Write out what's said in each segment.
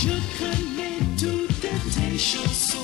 Je connais toutes tes chansons,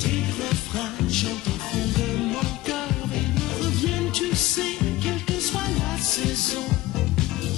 tes refrains chantent au fond de mon cœur et me reviennent, tu sais, quelle que soit la saison,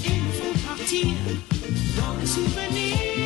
et me font partir dans les souvenirs.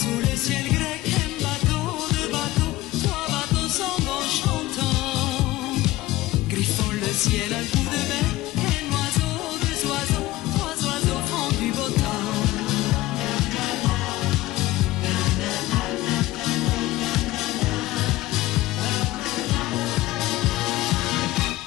Sous le ciel grec, un bateau de bateau, trois bateaux sans manche content. Griffonne le ciel à coup de bain, un oiseau des oiseaux, trois oiseaux en du beau temps.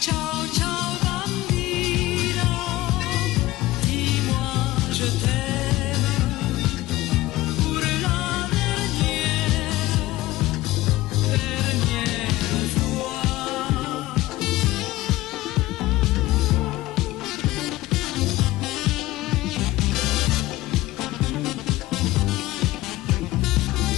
Ciao, ciao.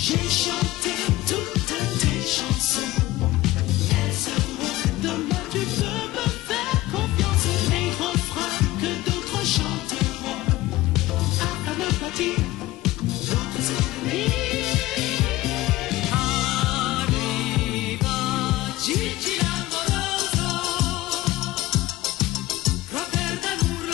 J'ai chanté.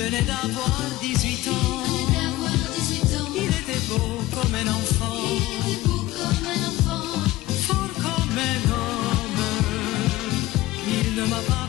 Avoir 18 ans. venait d'avoir 18 ans. Il était beau comme un enfant, Il était beau comme un enfant. fort comme un homme. Il ne m'a pas